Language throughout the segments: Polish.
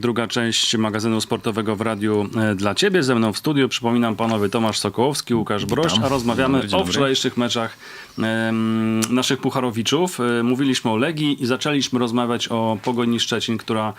Druga część magazynu sportowego w radiu e, dla Ciebie. Ze mną w studiu przypominam panowie Tomasz Sokołowski, Łukasz Broś, a rozmawiamy Dzień o dobry. wczorajszych meczach em, naszych pucharowiczów. E, Mówiliśmy o Legii i zaczęliśmy rozmawiać o Pogoni Szczecin, która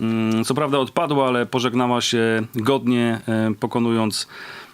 mm, co prawda odpadła, ale pożegnała się godnie, e, pokonując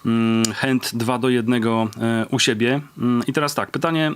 mm, Chęt 2 do 1 e, u siebie. Mm, I teraz tak, pytanie,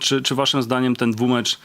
czy, czy waszym zdaniem ten dwumecz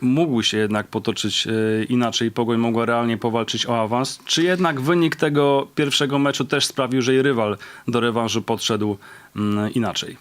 mógł się jednak potoczyć e, inaczej, Pogoń mogła realnie powalczyć o awans, czy jednak wynik tego pierwszego meczu też sprawił, że jej rywal do rewanżu podszedł mm, inaczej?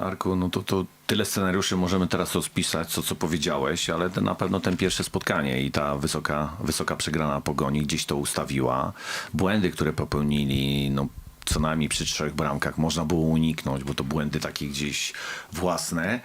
Arku, no to, to tyle scenariuszy możemy teraz rozpisać, co, co powiedziałeś, ale na pewno ten pierwsze spotkanie i ta wysoka, wysoka przegrana pogoni gdzieś to ustawiła. Błędy, które popełnili, no co najmniej przy trzech bramkach można było uniknąć, bo to błędy takie gdzieś własne.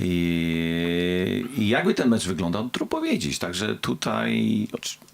I, i jakby ten mecz wyglądał, no trudno powiedzieć. Także tutaj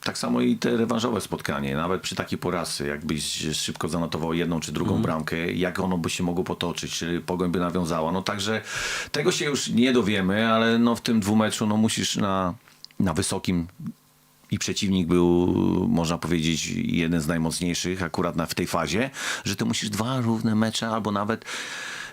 tak samo i te rewanżowe spotkanie, nawet przy takiej porazy, jakbyś szybko zanotował jedną czy drugą bramkę, jak ono by się mogło potoczyć, czy Pogoń by nawiązała. No także tego się już nie dowiemy, ale no w tym dwumeczu no musisz na, na wysokim i przeciwnik był, można powiedzieć, jeden z najmocniejszych akurat na, w tej fazie, że ty musisz dwa równe mecze albo nawet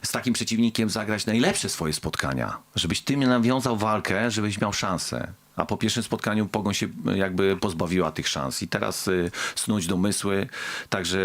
z takim przeciwnikiem zagrać najlepsze swoje spotkania, żebyś ty nawiązał walkę, żebyś miał szansę. A po pierwszym spotkaniu Pogoń się jakby pozbawiła tych szans. I teraz y, snuć domysły, także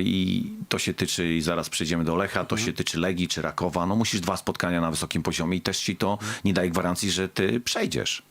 i to się tyczy, i zaraz przejdziemy do Lecha, to się tyczy Legii czy Rakowa. No musisz dwa spotkania na wysokim poziomie i też ci to nie daje gwarancji, że ty przejdziesz.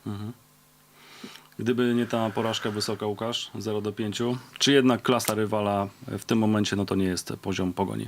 Gdyby nie ta porażka wysoka, Łukasz, 0 do 5, czy jednak klasa rywala w tym momencie, no to nie jest poziom Pogoni?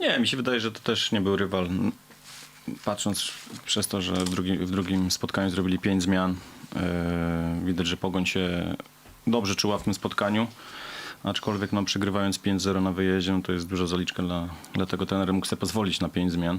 Nie, mi się wydaje, że to też nie był rywal. Patrząc przez to, że w, drugi, w drugim spotkaniu zrobili pięć zmian, yy, widać, że Pogoń się dobrze czuła w tym spotkaniu. Aczkolwiek no, przegrywając 5-0 na wyjeździe, no, to jest duża zaliczka dla, dlatego trener mógł sobie pozwolić na pięć zmian.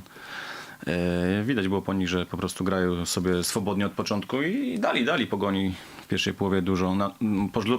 Yy, Widać było po nich, że po prostu grają sobie swobodnie od początku i dali, dali Pogoni pierwszej połowie dużo. Na,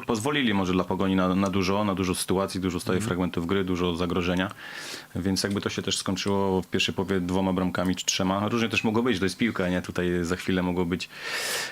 pozwolili może dla Pogoni na, na dużo, na dużo sytuacji, dużo stałych fragmentów gry, dużo zagrożenia. Więc jakby to się też skończyło w pierwszej połowie dwoma bramkami czy trzema. Różnie też mogło być, to jest piłka, nie? Tutaj za chwilę mogło być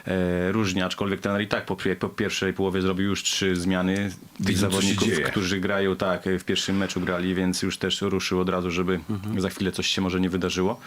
e, różnie, aczkolwiek trener i tak po, jak po pierwszej połowie zrobił już trzy zmiany tych Widzą, co się zawodników, dzieje. którzy grają tak, w pierwszym meczu grali, więc już też ruszył od razu, żeby za chwilę coś się może nie wydarzyło.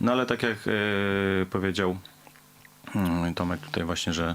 No ale tak jak e, powiedział mm, Tomek tutaj właśnie, że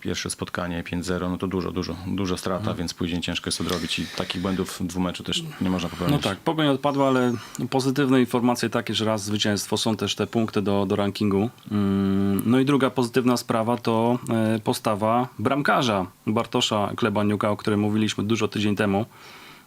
pierwsze spotkanie 5-0, no to dużo, dużo, duża strata, więc później ciężko jest odrobić i takich błędów w dwumeczu też nie można No popełnić. tak, Pogoń odpadła, ale pozytywne informacje takie, że raz zwycięstwo są też te punkty do, do rankingu. Mm, No i druga pozytywna sprawa to e, postawa bramkarza Bartosza Klebaniuka, o którym mówiliśmy dużo tydzień temu.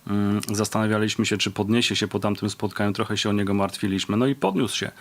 Mm, Zastanawialiśmy się, czy podniesie się po tamtym spotkaniu, trochę się o niego martwiliśmy. No i podniósł się.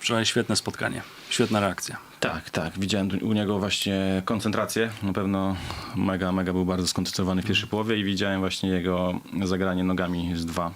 Wczoraj świetne spotkanie, świetna reakcja. Tak, tak. Widziałem u niego właśnie koncentrację. Na pewno mega, mega był bardzo skoncentrowany w pierwszej połowie i widziałem właśnie jego zagranie nogami z dwa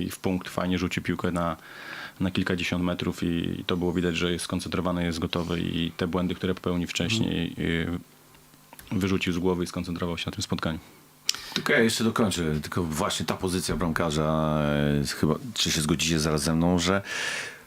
i w punkt fajnie rzucił piłkę na, na kilkadziesiąt metrów i to było widać, że jest skoncentrowany, jest gotowy i te błędy, które popełnił wcześniej y, wyrzucił z głowy i skoncentrował się na tym spotkaniu. Tylko ja jeszcze dokończę, tylko właśnie ta pozycja bramkarza, e, chyba, czy się zgodzicie zaraz ze mną, że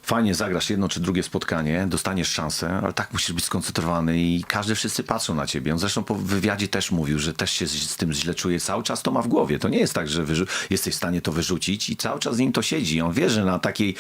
fajnie zagrasz jedno czy drugie spotkanie, dostaniesz szansę, ale tak musisz być skoncentrowany i każdy, wszyscy patrzą na ciebie. On zresztą po wywiadzie też mówił, że też się z, z tym źle czuje, cały czas to ma w głowie. To nie jest tak, że jesteś w stanie to wyrzucić i cały czas z nim to siedzi. On wie, że na takiej,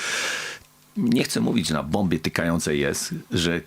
nie chcę mówić na bombie tykającej jest, że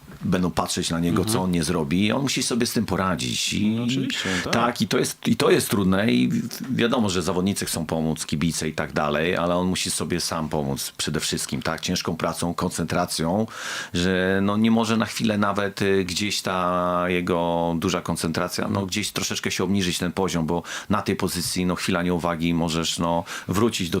będą patrzeć na niego, co on nie zrobi i on musi sobie z tym poradzić. I, No oczywiście, tak. tak, i to, jest, i to jest trudne i wi- wiadomo, że zawodnicy chcą pomóc, kibice i tak dalej, ale on musi sobie sam pomóc przede wszystkim, tak, ciężką pracą, koncentracją, że no nie może na chwilę nawet y, gdzieś ta jego duża koncentracja, no gdzieś troszeczkę się obniżyć ten poziom, bo na tej pozycji, no chwila nieuwagi możesz, no wrócić do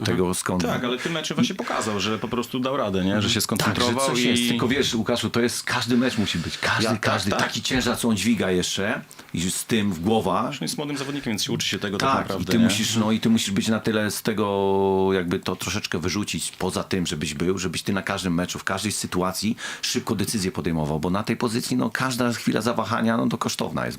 tego skąd... Tak, ale tym meczem właśnie pokazał, że po prostu dał radę, nie? że się Tak, że skoncentrował coś i... jest, tylko wiesz Łukaszu, to jest, każdy mecz musi być, każdy, Ja- tak, każdy, tak. taki ciężar, co on dźwiga jeszcze i z tym w głowa, On jest młodym zawodnikiem, więc się uczy się tego tak, tak, naprawdę. i ty nie? musisz, no i ty musisz być na tyle z tego, jakby to troszeczkę wyrzucić poza tym, żebyś był, żebyś ty na każdym meczu, w każdej sytuacji szybko decyzję podejmował, bo na tej pozycji, no każda chwila zawahania, no to kosztowna jest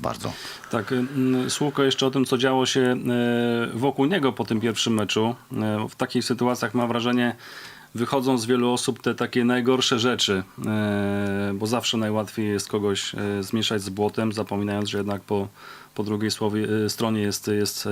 bardzo. Tak, mm, słówko jeszcze o tym, co działo się e, wokół niego po tym pierwszym meczu. E, W takich sytuacjach mam wrażenie, wychodzą z wielu osób te takie najgorsze rzeczy, e, bo zawsze najłatwiej jest kogoś e, zmieszać z błotem, zapominając, że jednak po, po drugiej słowie, e, stronie jest, jest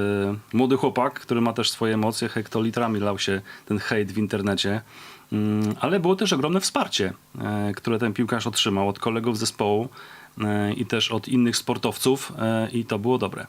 młody chłopak, który ma też swoje emocje, hektolitrami lał się ten hejt w internecie. Mm, Ale było też ogromne wsparcie, które ten piłkarz otrzymał od kolegów zespołu i też od innych sportowców i to było dobre.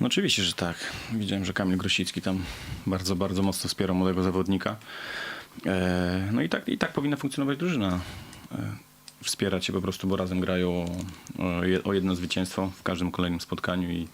No oczywiście, że tak. Widziałem, że Kamil Grosicki tam bardzo, bardzo mocno wspierał młodego zawodnika. E, No i tak, i tak powinna funkcjonować drużyna. E, Wspierać się po prostu, bo razem grają o je- o jedno zwycięstwo w każdym kolejnym spotkaniu i,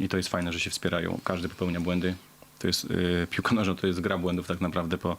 i to jest fajne, że się wspierają. Każdy popełnia błędy. To jest e, piłka nożna, to jest gra błędów tak naprawdę. Po,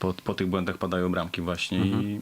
po, po tych błędach padają bramki właśnie i,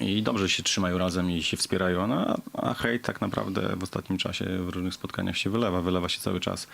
i dobrze się trzymają razem i się wspierają, no, a, hejt tak naprawdę w ostatnim czasie w różnych spotkaniach się wylewa, wylewa się cały czas.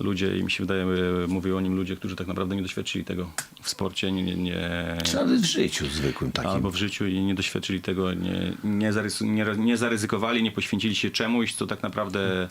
Ludzie, i mi się wydaje, e, mówią o nim ludzie, którzy tak naprawdę nie doświadczyli tego w sporcie, nie, nie, nie, Czy nawet w życiu zwykłym takim. albo w życiu i nie doświadczyli tego, nie, nie, zarys- nie, nie zaryzykowali, nie poświęcili się czemuś, co tak naprawdę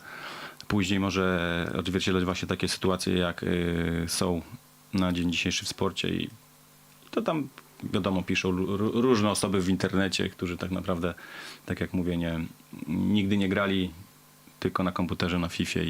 później może odzwierciedlać właśnie takie sytuacje, jak y, są na dzień dzisiejszy w sporcie i to tam wiadomo piszą ró- różne osoby w internecie, którzy tak naprawdę, tak jak mówię, nie, nigdy nie grali tylko na komputerze, na FIFA i,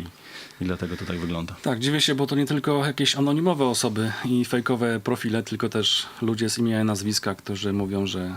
i dlatego to tak wygląda. Tak, dziwię się, bo to nie tylko jakieś anonimowe osoby i fejkowe profile, tylko też ludzie z imienia i nazwiska, którzy mówią, że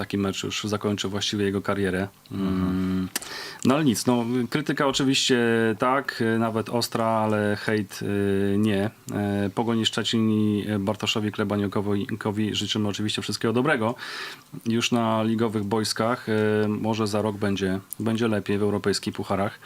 taki mecz już zakończy właściwie jego karierę. Mm. No ale nic, no, krytyka oczywiście tak, nawet ostra, ale hejt y, nie. E, Pogoni Szczecin i Bartoszowi Klebaniukowi życzymy oczywiście wszystkiego dobrego. Już na ligowych boiskach, y, może za rok będzie, będzie lepiej w europejskich pucharach.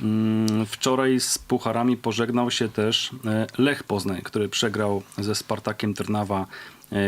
Mm, Wczoraj z pucharami pożegnał się też e, Lech Poznań, który przegrał ze Spartakiem Trnawa e,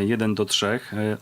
1 do 3. E,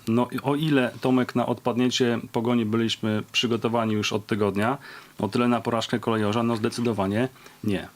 No o ile Tomek na odpadnięcie pogoni byliśmy przygotowani już od tygodnia, o tyle na porażkę kolejorza no zdecydowanie nie.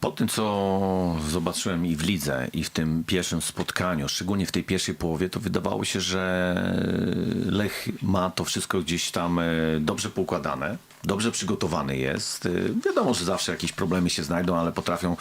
Po tym, co zobaczyłem i w lidze, i w tym pierwszym spotkaniu, szczególnie w tej pierwszej połowie, to wydawało się, że Lech ma to wszystko gdzieś tam e, dobrze poukładane. Dobrze przygotowany jest. E, Wiadomo, że zawsze jakieś problemy się znajdą, ale potrafią e,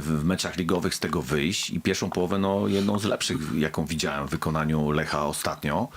w meczach ligowych z tego wyjść. I pierwszą połowę, no, jedną z lepszych, jaką widziałem w wykonaniu Lecha ostatnio.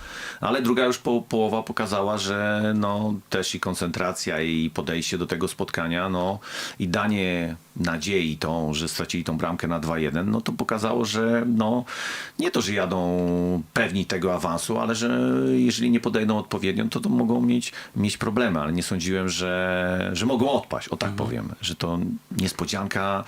Ale druga już po, połowa pokazała, że no, też i koncentracja, i podejście do tego spotkania, no, i danie nadziei tą, że stracili tą bramkę na 2-1, no to pokazało, że no, nie to, że jadą pewni tego awansu, ale że jeżeli nie podejdą odpowiednio, to, to mogą mieć, mieć problemy, ale nie sądziłem, że, że mogą odpaść, o tak powiem, że to niespodzianka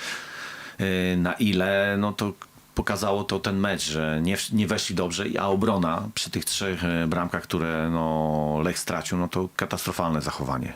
yy, na ile, no to pokazało to ten mecz, że nie, nie weszli dobrze, a obrona przy tych trzech e, bramkach, które no, Lech stracił, no to katastrofalne zachowanie.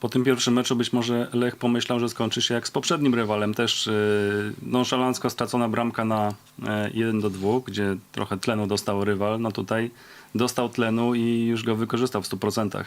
Po tym pierwszym meczu być może Lech pomyślał, że skończy się jak z poprzednim rywalem. Też yy, nonszalancko stracona bramka na e, 1 do 2, gdzie trochę tlenu dostał rywal. No tutaj dostał tlenu i już go wykorzystał w 100%.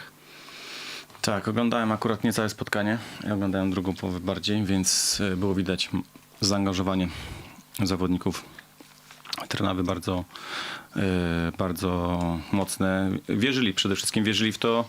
Tak, oglądałem akurat nie całe spotkanie. Ja oglądałem drugą połowę bardziej, więc e, było widać zaangażowanie zawodników Trnawy bardzo, e, bardzo mocne. Wierzyli, przede wszystkim wierzyli w to,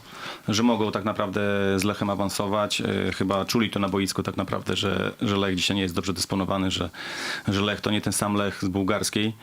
że mogą tak naprawdę z Lechem awansować. E, Chyba czuli to na boisku tak naprawdę, że, że Lech dzisiaj nie jest dobrze dysponowany, że, że Lech to nie ten sam Lech z bułgarskiej.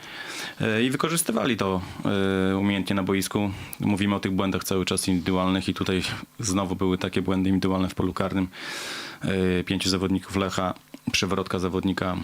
E, I wykorzystywali to umiejętnie na boisku. Mówimy o tych błędach cały czas indywidualnych i tutaj znowu były takie błędy indywidualne w polu karnym. Pięciu zawodników Lecha, przewrotka zawodnika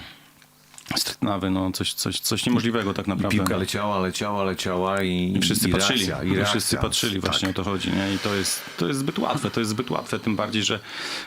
z Trnawy, no coś, coś, coś niemożliwego tak I naprawdę. piłka leciała, leciała, leciała i, I wszyscy i patrzyli, reakcja, i i wszyscy reakcja. patrzyli, właśnie Tak. o to chodzi. Nie? I to jest, to jest zbyt łatwe, to jest zbyt łatwe, tym bardziej, że,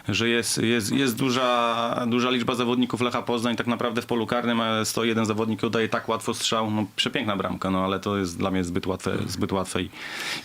że jest, jest, jest duża, duża liczba zawodników Lecha Poznań, tak naprawdę w polu karnym a 101 zawodnik oddaje tak łatwo strzał, no przepiękna bramka, no ale to jest dla mnie zbyt łatwe, zbyt łatwe i,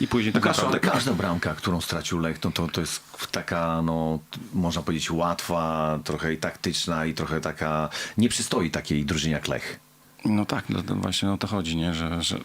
i później tak Łukasz, ale naprawdę... każda bramka, którą stracił Lech, no to, to jest taka, no, można powiedzieć, łatwa, trochę i taktyczna i trochę taka, nie przystoi takiej drużynie jak Lech. No tak, no, to właśnie o to chodzi, nie? Że, że,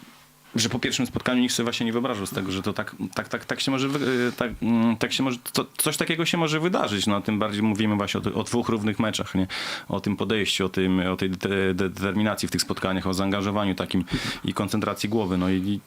że po pierwszym spotkaniu nikt sobie właśnie nie wyobrażał z tego, że to tak, tak, tak, tak się może, wy- y, tak, mm, tak się może, to, coś takiego się może wydarzyć, no tym bardziej mówimy właśnie o, o dwóch równych meczach, nie? O tym podejściu, o, tym, o tej de, de, determinacji w tych spotkaniach, o zaangażowaniu takim i koncentracji głowy, no i,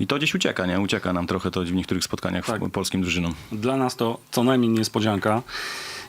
i to gdzieś ucieka, nie? Ucieka nam trochę to w niektórych spotkaniach Tak. w polskim drużynom. Dla nas to co najmniej niespodzianka.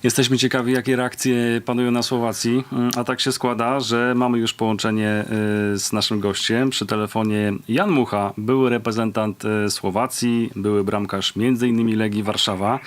Jesteśmy ciekawi, jakie reakcje panują na Słowacji, Mm, a tak się składa, że mamy już połączenie y, z naszym gościem przy telefonie Jan Mucha, były reprezentant y, Słowacji, były bramkarz m.in. Legii Warszawa,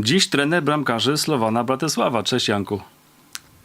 dziś trener bramkarzy Slowana Bratysława. Cześć Janku.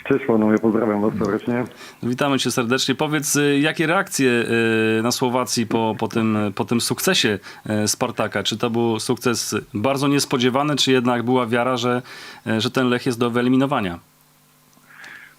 Cześć panowie, pozdrawiam was serdecznie. Witamy cię serdecznie. Powiedz, y, jakie reakcje y, na Słowacji po, po, tym, po tym sukcesie y, Spartaka? Czy to był sukces bardzo niespodziewany, czy jednak była wiara, że, że ten Lech jest do wyeliminowania?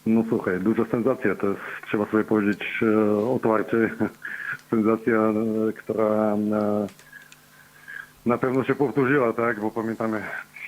No słuchaj, duża sensacja, to jest, trzeba sobie powiedzieć otwarcie, sensacja, która na pewno się powtórzyła, tak, bo pamiętamy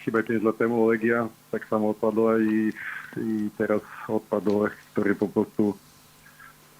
chyba 5 lat temu Legia tak samo odpadła i, i teraz odpadł Lech, który po prostu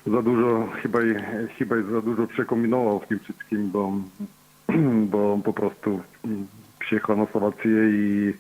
za dużo, chyba, chyba za dużo przekombinował w tym wszystkim, bo, bo po prostu przyjechał na Słowację i,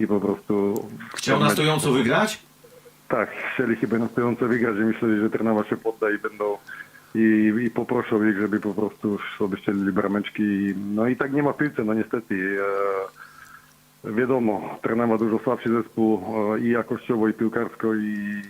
i po prostu... Chciał na stojąco wygrać? Tak, chcieli chyba na stojąco wygrać i myśleli, że trener się podda i będą i, i poproszą ich, żeby po prostu ścielili brameczki. No i tak nie ma w piłce, no niestety. E, wiadomo, trener ma dużo słabszy zespół e, i jakościowo, i piłkarsko, i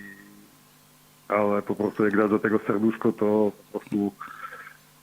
ale po prostu jak dasz do tego serduszko, to po prostu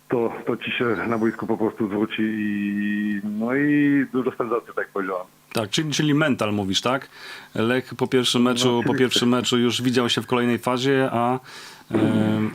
to, to ci się na boisku po prostu zwróci i no i dużo sensacji, tak powiedziałem. Tak, czyli, czyli mental mówisz, tak? Lech po pierwszym meczu, po oczywiście. pierwszym meczu już widział się w kolejnej fazie, a,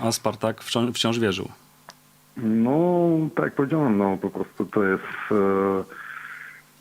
a Spartak wciąż, wciąż wierzył. No, tak jak powiedziałem, no po prostu to jest e,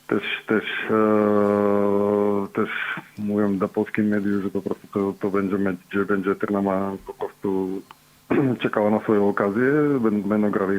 też, też, e, też mówią na polskim mediu, że po prostu to, to będzie mecz, gdzie będzie Ternama po prostu czekała na swoją okazję, będą, będą grali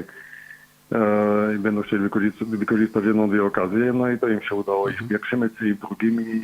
e, i będą chcieli wykorzystać, wykorzystać jedną, dwie okazje, no i to im się udało i w pierwszym meczu i w drugim i,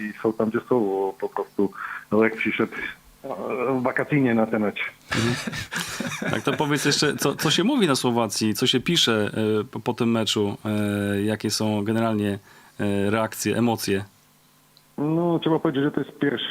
i są tam, gdzie są, bo po prostu Lech przyszedł e, wakacyjnie na ten mecz. Tak, to powiedz jeszcze, co, co się mówi na Słowacji, co się pisze y, po, po tym meczu, y, jakie są generalnie y, reakcje, emocje? No, trzeba powiedzieć, że to jest pierwszy,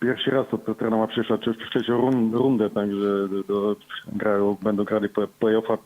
pierwszy raz od trenera przyszła czy w trzecią run, rundę, także do, grają, będą grali play- play-offa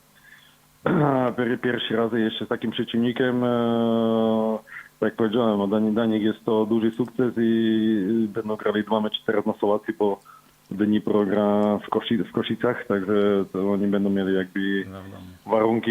Pier- pierwszy raz jeszcze z takim przeciwnikiem. E, tak jak powiedziałem, no, nich- dla nich jest to duży sukces i będą grali dwa mecze teraz na Słowacji, bo Dnipro gra w, Kosi, w Koszicach, także to oni będą mieli jakby warunki.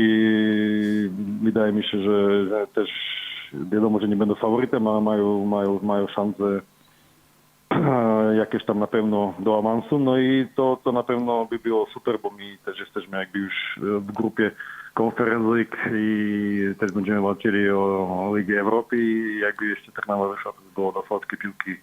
Wydaje mi się, że, że też wiadomo, że nie będą faworytem, ale mają, mają, mają szansę jakieś tam na pewno do awansu, no i to, to na pewno by było super, bo my też jesteśmy jakby już w grupie Conference League i też będziemy walczyli o, Ligę Europy jakby jeszcze Trnava wyszła, to by było dla piłki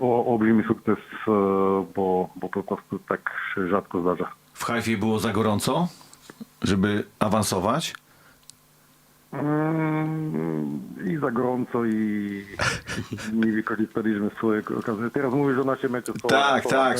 olbrzymi sukces, e, bo, bo po prostu tak się rzadko zdarza. W Hajfie było za gorąco, żeby awansować? Mm, I za gorąco i nie wykorzystaliśmy swojego okazji. Teraz mówisz o naszym meczu. z Tak, Słowacją, tak.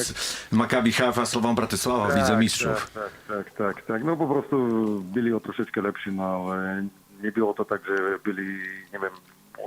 Maccabi Haifa, Slovan Bratysława, Tak, widzę mistrzów. Tak, tak, tak, tak, tak. No po prostu byli o troszeczkę lepsi, no ale nie było to tak, że byli, nie wiem,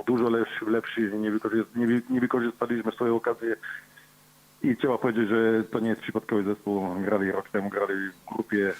o dużo lepsi, lepsi nie, wykorzyst, nie, wy- nie wykorzystaliśmy swojej okazji. I trzeba powiedzieć, że to nie jest przypadkowy zespół. Grali rok temu, grali w grupie e,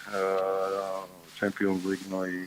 Champions League, no i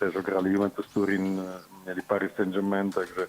też grali Juventus Turin, e, mieli Paris Saint-Germain, także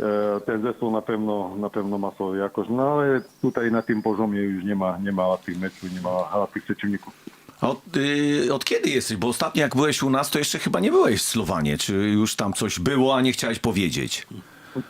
e, ten zespół na pewno, na pewno ma swoją jakość, no ale tutaj na tym poziomie już nie ma, nie ma łatwych meczów, nie ma łatwych przeciwników. Od, y, od kiedy jesteś? Bo ostatnio jak byłeś u nas, to jeszcze chyba nie byłeś w Slowanie. Czy już tam coś było, a nie chciałeś powiedzieć?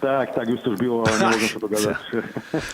Tak, tak, już coś było, ale nie mogę się dogadać.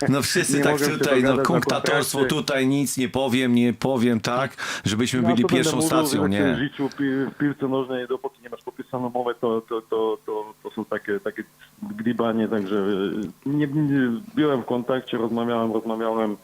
No wszyscy Nie tak mogę się tutaj, no dogadać na tutaj nic nie powiem, nie powiem, tak? Żebyśmy No, byli to będę pierwszą mówił, stacją, że nie? W życiu pi, w piłce nożnej, dopóki nie masz podpisaną umowę, to, to, to, to, to są takie, takie gdybanie, także e, nie, nie, byłem w kontakcie, rozmawiałem, rozmawiałem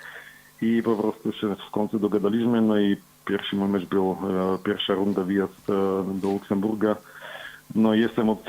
i po prostu się w końcu dogadaliśmy, no i pierwszy mój mecz był, e, pierwsza runda wyjazd e, do Luksemburga. No jestem od,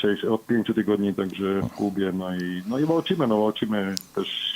sześć, od pięciu tygodni także w klubie, no i, no i walczymy, no walczymy też,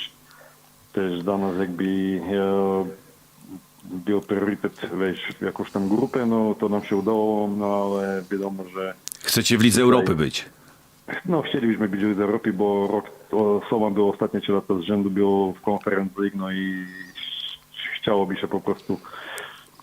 też dla nas jakby e, był priorytet wejść w jakąś tam grupę, no to nam się udało, no ale wiadomo, że Chcecie w Lidze Europy być. no chcielibyśmy być w Europie, bo rok Soma było ostatnie 3 lata z rzędu, było w Conference League, no i chciałoby się po prostu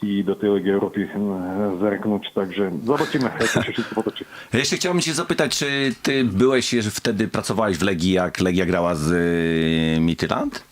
i do tej Ligi Europy e, zerknąć, także zobaczymy, jak to się wszystko potoczy. Jeszcze chciałbym cię zapytać, czy ty byłeś, wtedy pracowałeś w Legii, jak Legia grała z y, Midtjylland?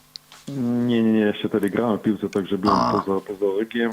Nie, nie, nie, jeszcze wtedy grałem w piłce, także byłem poza, poza Legiem.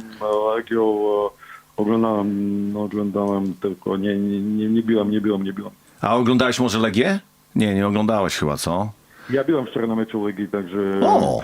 Legią e, oglądałem, no, oglądałem tylko, nie, nie, nie, nie byłem, nie byłem, nie byłem. A oglądałeś może Legię? Nie, nie oglądałeś chyba, co? Ja byłem wczoraj na meczu Legii, także... O!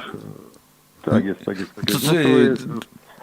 Tak jest, tak jest. Tak To jest. ty- jest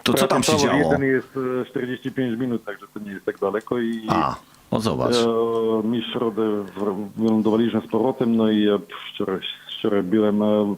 to co tam się Prawie działo? Jeden jest e, 45 minut, także to nie jest tak daleko i... A, no zobacz. E, mi środę w- wylądowaliśmy z powrotem, no i ja wczoraj, wczoraj byłem, e,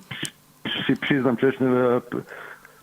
przy, przyznam wcześniej, e,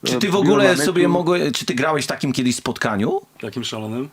Czy ty w byłem ogóle meczu. sobie mogłeś, czy ty grałeś w takim kiedyś spotkaniu? Takim szalonym?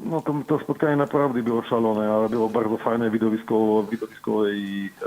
No to, to spotkanie naprawdę było szalone, ale było bardzo fajne widowisko, widowisko i e,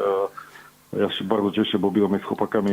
ja się bardzo cieszę, bo byłem z chłopakami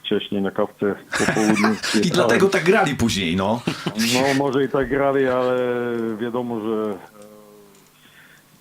wcześniej na kawce po południu. I dlatego tak grali później, no. No może i tak grali, ale wiadomo, że e,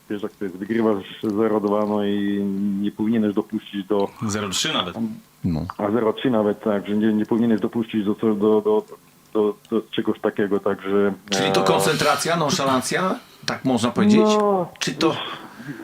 wiesz jak to jest, wygrywasz 0-2 no i nie powinieneś dopuścić do 0-3 nawet. no. a 0-3 nawet, tak, że nie, nie powinieneś dopuścić do, do, do, do, do, do czegoś takiego, także... Czyli to e, koncentracja, nonszalancja? Tak można powiedzieć? No, czy to...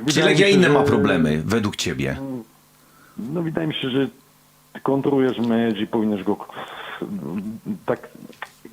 Czy Legia inne ma problemy, według ciebie? No wydaje mi się, że kontrolujesz mecz i powinieneś go tak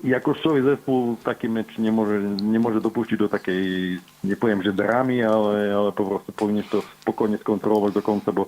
jakościowy zespół taki mecz nie może, nie może dopuścić do takiej, nie powiem, że dramy, ale, ale po prostu powinieneś to spokojnie skontrolować do końca, bo,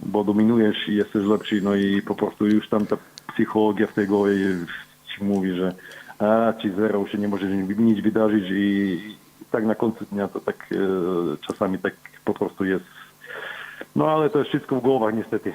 bo dominujesz i jesteś lepszy, no i po prostu już tam ta psychologia w tej głowie ci mówi, że a, ci zero się nie może nic wydarzyć i, i tak na końcu dnia to tak e, czasami tak po prostu jest. No ale to jest wszystko w głowach niestety.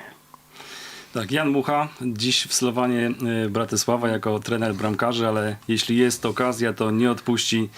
Tak, Jan Mucha, dziś w Slowanie y, Bratysława jako trener bramkarzy, ale jeśli jest okazja, to nie odpuści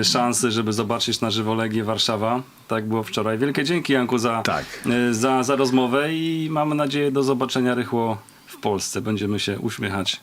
y, szansy, żeby zobaczyć na żywo Legię Warszawa. Tak było wczoraj. Wielkie dzięki Janku za, Tak. y, za, za rozmowę i mamy nadzieję do zobaczenia rychło w Polsce. Będziemy się uśmiechać.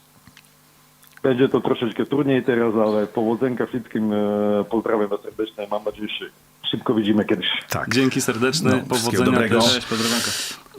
Będzie to troszeczkę trudniej teraz, ale powodzenka wszystkim. e, Pozdrawiam Was serdecznie. Mam nadzieję, że szybko widzimy kiedyś. Tak. Dzięki serdeczne, No, powodzenia dobrego. też. Cześć, pozdrowionka.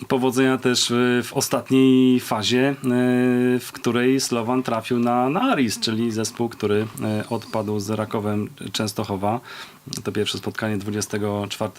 Powodzenia też y, w ostatniej fazie, y, w której Slovan trafił na, na Aris, czyli zespół, który y, odpadł z Rakowem Częstochowa. To pierwsze spotkanie 24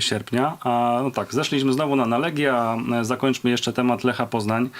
sierpnia. A no tak, zeszliśmy znowu na, na a zakończmy jeszcze temat Lecha Poznań.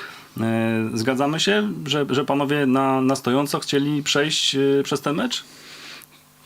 Zgadzamy się, że, że panowie na, na stojąco chcieli przejść przez ten mecz?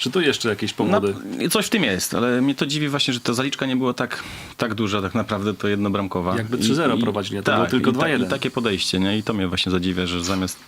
Czy tu jeszcze jakieś No, powody? coś w tym jest, ale mnie to dziwi właśnie, że ta zaliczka nie była tak, tak duża, tak naprawdę to jednobramkowa. Jakby I- 3-0 i- prowadzili, a to tak, było tylko i, ta, 2-1. I takie podejście, nie? I to mnie właśnie zadziwia, że zamiast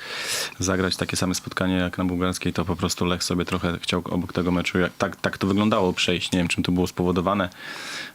zagrać takie same spotkanie jak na bułgarskiej, to po prostu Lech sobie trochę chciał obok tego meczu, jak, tak, tak to wyglądało przejść. Nie wiem, czym to było spowodowane,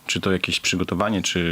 czy to jakieś przygotowanie, czy,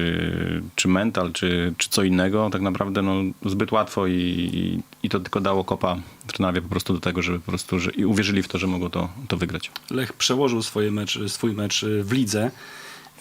czy mental, czy, czy co innego. Tak naprawdę no, zbyt łatwo i, i, to tylko dało kopa Trnawie po prostu do tego, żeby po prostu, że, i uwierzyli w to, że mogą to, to wygrać. Lech przełożył swoje mecz, swój mecz y, w lidze,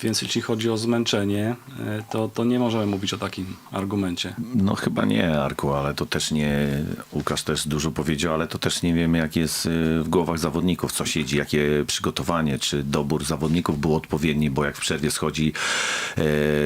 więc jeśli chodzi o zmęczenie, y, to, to nie możemy mówić o takim argumencie. No chyba nie, Arku, ale to też nie, Łukasz też dużo powiedział, ale to też nie wiemy, jak jest y, w głowach zawodników, co siedzi, jakie przygotowanie, czy dobór zawodników był odpowiedni, bo jak w przerwie schodzi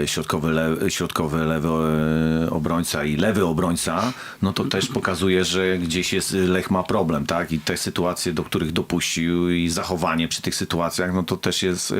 e, środkowy, środkowy lewy e, obrońca i lewy obrońca, no to też pokazuje, że gdzieś jest, Lech ma problem, tak? I te sytuacje, do których dopuścił i zachowanie przy tych sytuacjach, no to też jest e,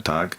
tak?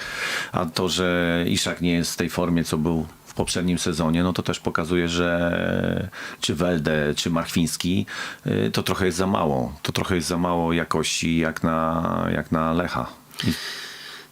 A to, że Iszak nie jest w tej formie, co był w poprzednim sezonie, no to też pokazuje, że czy Welde, czy Marchwiński, y, to trochę jest za mało. To trochę jest za mało jakości jak na, jak na Lecha.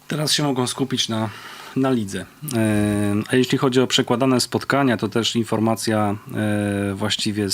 Teraz się mogą skupić na, na lidze. E, A jeśli chodzi o przekładane spotkania, to też informacja e, właściwie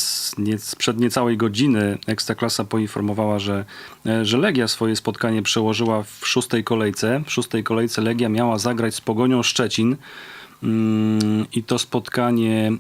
sprzed niecałej godziny Ekstraklasa poinformowała, że, e, że Legia swoje spotkanie przełożyła w szóstej kolejce. W szóstej kolejce Legia miała zagrać z Pogonią Szczecin. Mm, I to spotkanie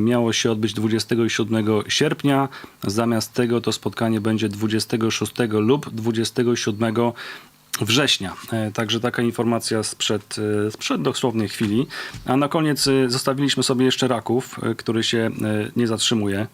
miało się odbyć 27 sierpnia. Zamiast tego to spotkanie będzie 26 lub 27 września. E, Także taka informacja sprzed, e, sprzed dosłownej chwili. A na koniec e, zostawiliśmy sobie jeszcze Raków, który się nie zatrzymuje.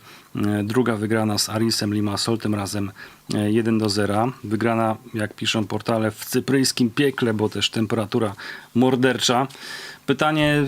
Druga wygrana z Arisem Limassol, tym razem e, 1 do 0. Wygrana, jak piszą portale, w cypryjskim piekle, bo też temperatura mordercza. Pytanie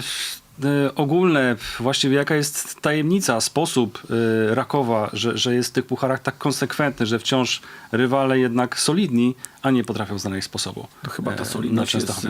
ogólne, właściwie jaka jest tajemnica, sposób e, Rakowa, że, że jest w tych pucharach tak konsekwentny, że wciąż rywale jednak solidni, a nie potrafią znaleźć sposobu. To chyba e, ta na solidność jest,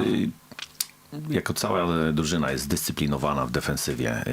jako cała drużyna jest zdyscyplinowana w defensywie.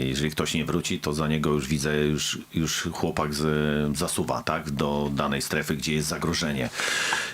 Jeżeli ktoś nie wróci, to za niego już widzę, już, już chłopak z, zasuwa tak, do danej strefy, gdzie jest zagrożenie.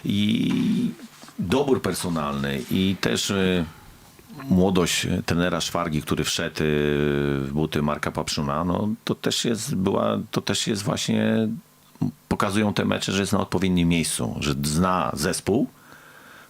I dobór personalny i też młodość trenera Szwargi, który wszedł y, w buty Marka Papszuna, no to też jest, była, to też jest właśnie pokazują te mecze, że jest na odpowiednim miejscu, że zna zespół,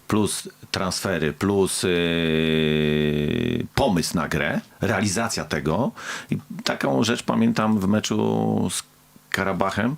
plus transfery, plus yy, pomysł na grę, realizacja tego. I taką rzecz pamiętam w meczu z Karabachem,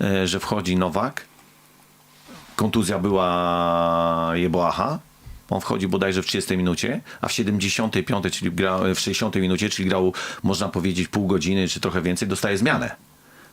yy, że wchodzi Nowak, kontuzja była Jeboacha, on wchodzi bodajże w 30 minucie, a w 75, czyli gra, w 60 minucie, czyli grał, można powiedzieć, pół godziny czy trochę więcej, dostaje zmianę.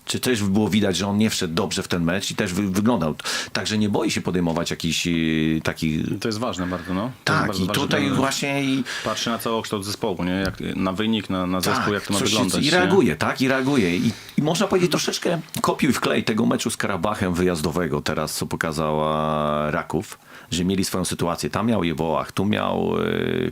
Czy też było widać, że on nie wszedł dobrze w ten mecz i też wy, wyglądał. Także nie boi się podejmować jakichś yy, takich. To jest ważne bardzo, no. To Tak, bardzo i ważny tutaj właśnie i, Patrzy na całokształt zespołu, nie? Jak, na wynik, na, na zespół, tak, jak to ma wyglądać. I nie? reaguje, tak? I reaguje. I, I można powiedzieć troszeczkę kopiuj w klej tego meczu z Karabachem wyjazdowego teraz, co pokazała Raków, że mieli swoją sytuację. Tam miał Jewołach, tu miał e,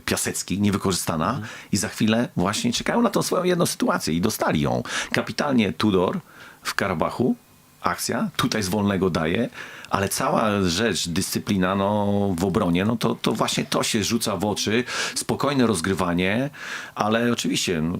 Piasecki, niewykorzystana. I za chwilę właśnie czekają na tą swoją jedną sytuację. I dostali ją. Kapitalnie Tudor w Karabachu, akcja, tutaj z wolnego daje, ale cała rzecz, dyscyplina no, w obronie, no to, to właśnie to się rzuca w oczy, spokojne rozgrywanie, ale oczywiście no,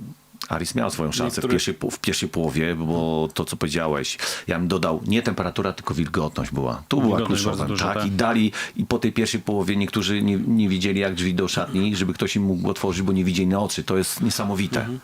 Aris miał swoją szansę w, Niektóre- pierwszej, w pierwszej połowie, bo to, co powiedziałeś, ja bym dodał, nie temperatura, tylko wilgotność była. Tu była kluczowa. duża, Tak, tak. i dali, i po tej pierwszej połowie niektórzy nie, nie widzieli, jak drzwi do szatni, żeby ktoś im mógł otworzyć, bo nie widzieli na oczy. To jest niesamowite. Y,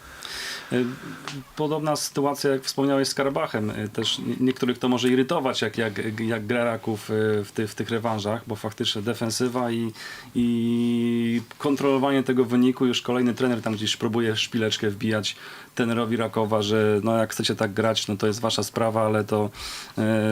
Podobna sytuacja, jak wspomniałeś z Karabachem. Y, Też nie- niektórych to może irytować, jak, jak, jak gra Raków y, w, ty, w tych rewanżach, bo faktycznie defensywa i, i kontrolowanie tego wyniku. Już kolejny trener tam gdzieś próbuje szpileczkę wbijać trenerowi Rakowa, że no jak chcecie tak grać, no to jest wasza sprawa, ale to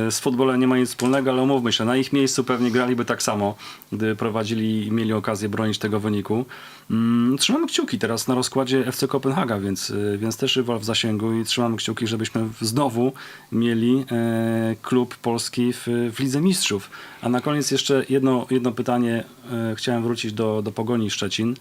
y, z futbolem nie ma nic wspólnego, ale umówmy się, na ich miejscu pewnie graliby tak samo, gdy prowadzili i mieli okazję bronić tego wyniku. Mm, trzymamy kciuki teraz na rozkładzie FC Kopenhaga, więc, y, więc też rywal w zasięgu i trzymamy kciuki, żebyśmy znowu mieli e, klub polski w, w Lidze Mistrzów. A na koniec jeszcze jedno, jedno pytanie. E, chciałem wrócić do, do Pogoni Szczecin,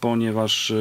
ponieważ e,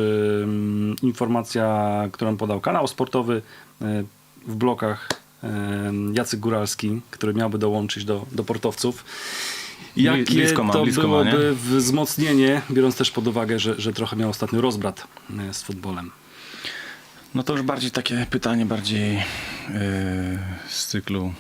mm, informacja, którą podał kanał sportowy w blokach Jacek Góralski, który miałby dołączyć do, do portowców. Jakie blisko ma, to blisko ma, nie? byłoby wzmocnienie, biorąc też pod uwagę, że, że trochę miał ostatnio rozbrat e, z futbolem. No to już bardziej takie pytanie, bardziej yy, z cyklu.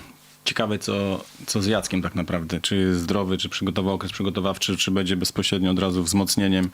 Ciekawe, co, co z Jackiem tak naprawdę. Czy jest zdrowy, czy przygotował okres przygotowawczy, czy będzie bezpośrednio od razu wzmocnieniem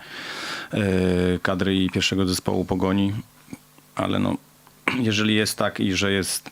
yy, kadry i pierwszego zespołu pogoni. Ale no, jeżeli jest tak i że jest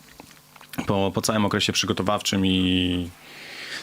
po, po całym okresie przygotowawczym i,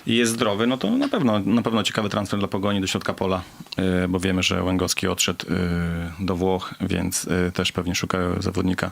i jest zdrowy, no to na pewno, na pewno ciekawy transfer dla Pogoni do środka pola, yy, bo wiemy, że Łęgowski odszedł yy, do Włoch, więc yy, też pewnie szukają zawodnika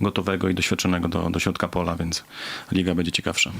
gotowego i doświadczonego do, do środka pola, więc liga będzie ciekawsza.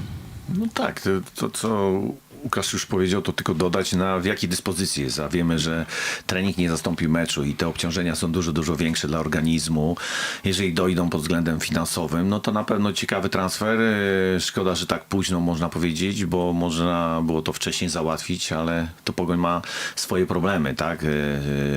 No tak, to co Łukasz już powiedział, to tylko dodać na w jakiej dyspozycji jest. A wiemy, że trening nie zastąpi meczu i te obciążenia są dużo, dużo większe dla organizmu. Jeżeli dojdą pod względem finansowym, no to na pewno ciekawy transfer. E, Szkoda, że tak późno można powiedzieć, bo można było to wcześniej załatwić, ale to Pogoń ma swoje problemy, tak? E,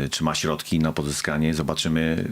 e, Czy ma środki na pozyskanie? Zobaczymy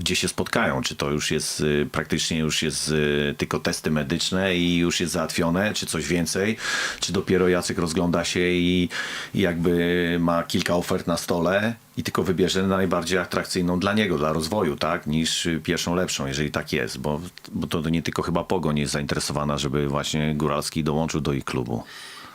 gdzie się spotkają. Czy to już jest y, praktycznie już jest y, tylko testy medyczne i już jest załatwione, czy coś więcej, czy dopiero Jacek rozgląda się i, jakby ma kilka ofert na stole i tylko wybierze najbardziej atrakcyjną dla niego, dla rozwoju, tak, niż pierwszą lepszą, jeżeli tak jest, bo, bo to nie tylko chyba Pogoń jest zainteresowana, żeby właśnie Góralski dołączył do ich klubu.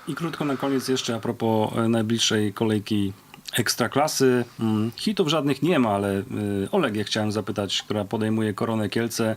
I krótko na koniec jeszcze a propos e, najbliższej kolejki Ekstraklasy. Mm, Hitów żadnych nie ma, ale y, o Legię chciałem zapytać, która podejmuje Koronę Kielce,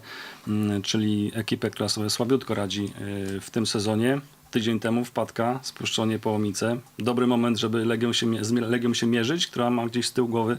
mm, czyli ekipę, sobie słabiutko radzi y, w tym sezonie. Tydzień temu wpadka, spuszczenie połomice. Dobry moment, żeby Legią się, z Legią się mierzyć, która ma gdzieś z tyłu głowy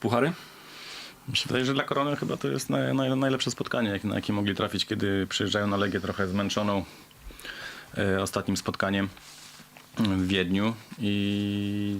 puchary. Wydaje, że dla Korony chyba to jest naj, naj, najlepsze spotkanie, na jakie mogli trafić, kiedy przyjeżdżają na Legię trochę zmęczoną e, ostatnim spotkaniem w Wiedniu i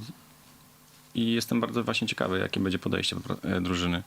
i jestem bardzo właśnie ciekawy, jakie będzie podejście e, drużyny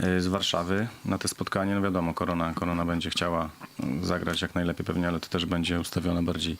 e, z Warszawy na to spotkanie. No wiadomo, Korona, Korona będzie chciała mm, zagrać jak najlepiej pewnie, ale to też będzie ustawione bardziej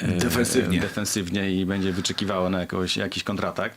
e, Defensywnie. defensywnie i będzie wyczekiwało na jakoś, jakiś kontratak.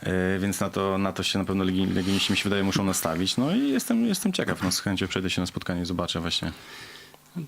E, Więc na to, na to się na pewno legi- leginiści mi się wydaje muszą nastawić. No i jestem, jestem ciekaw. No, z chęcią przejdę się na spotkanie i zobaczę właśnie.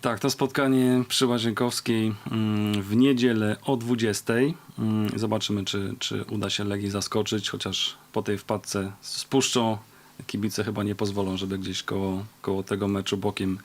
Tak, to spotkanie przy Łazienkowskiej mm, w niedzielę o 20. Mm, Zobaczymy, czy, czy uda się Legii zaskoczyć, chociaż po tej wpadce z Puszczą kibice chyba nie pozwolą, żeby gdzieś koło, koło tego meczu bokiem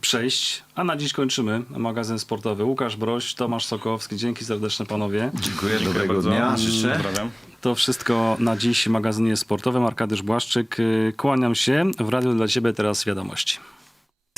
przejść. A na dziś kończymy magazyn sportowy. Łukasz Broś, Tomasz Sokowski. Dzięki serdeczne panowie. Dziękuję, Dziękuję dobrego bardzo. dnia, życzę. Pozdrawiam. To wszystko na dziś w magazynie sportowym. Arkadiusz Błaszczyk. y, Kłaniam się. W radiu dla ciebie teraz wiadomości.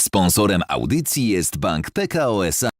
Sponsorem audycji jest Bank PKO SA.